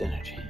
energy.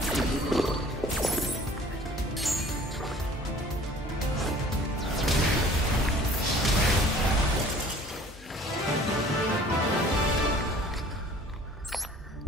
Think.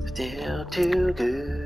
Still too good.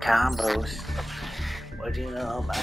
Combos. What do you know about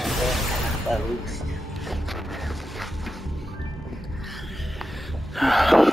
the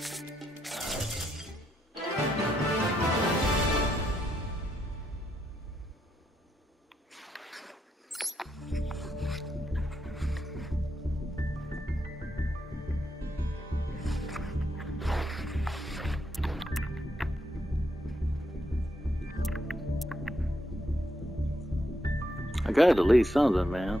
combos? gotta delete something, man.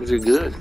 Is it good?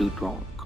Too drunk.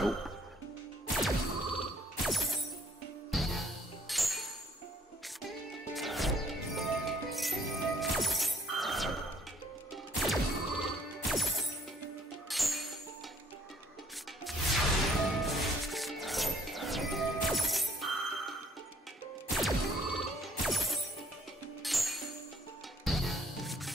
Nope.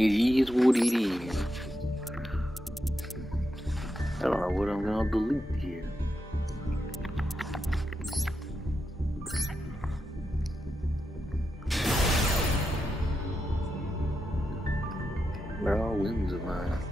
It is what it is. I don't know what I'm gonna delete here. They're all wins of mine.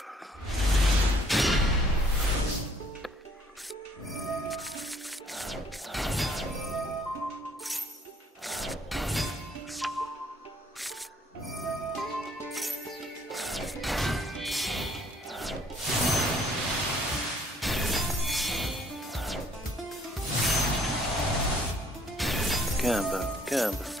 Caramba, caramba.